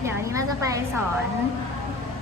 เดี๋ยววันนี้เราจะไปสอน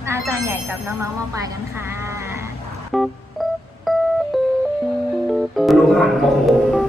อาจารย์ใหญ่กับน้องๆมปลายกันค่ะรูปหันโอ้โห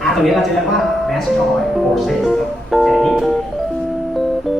อะตรงนี้เราจะเรียกว่า destroy process ครับทีนี้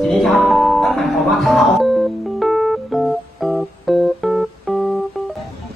ทีนี้ครับนั่นหมายความว่าถ้าเรา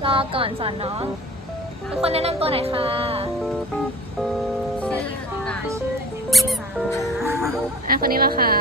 รอก่อนสอนน้องทุกคนแนะนำตัวหน่อยค่ะชื่ออ่าชื่อจิมมี่ค่ะอะคนนี้ละค่ะ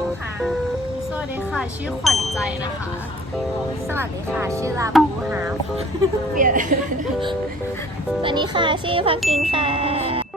องค่ะสวัสดีค่ะ ชื่อขวัญใจนะคะ สวัสดีค่ะ ชื่อลาบูฮาเปลี่ยน สวัสดีค่ะ ชื่อพักกิงค่ะ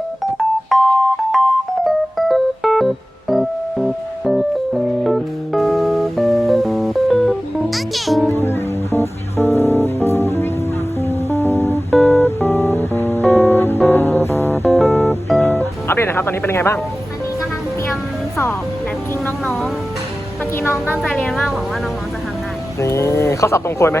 เดตนะครับ ตอนนี้เป็นยังไงบ้างวันนี้กำลังเตรียมสอบแลบกิ้งน้องๆเมื่อกี้น้องตั้งใจเรียนมากหวังว่าน้องๆจะทำได้ นี่ข้อสอบตรงควรไหม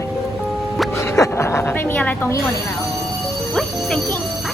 ไม่มีอะไรตรงยิ่งกว่านี้แล้วอุ้ยเสียงกิ้งไป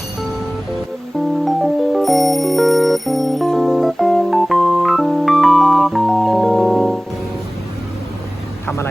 ทำอะไร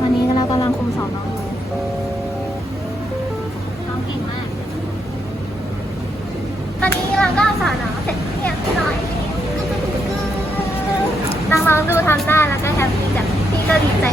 วันนี้เรากำลังคุมสอบน้องอยู่ น้องๆดูทำได้แล้วก็แฮปปี้จากพี่ก็ดีใจ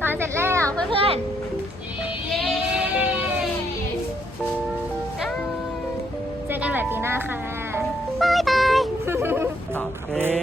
สอนเสร็จแล้วเพื่อนๆเย้อ่าเจอกันใหม่ปีหน้าค่ะบายบายนี่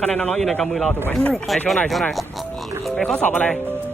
คะแนนน้องๆอยู่ในกำมือเราถูกไหมไหนโชว์หน่อยโชว์หน่อยเป็นข้อสอบอะไร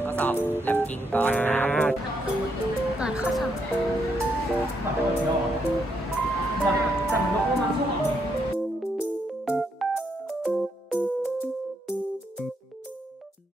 ข้อสอบแลบกิ้งตอนอ่าน้ำก่อนข้อสอบ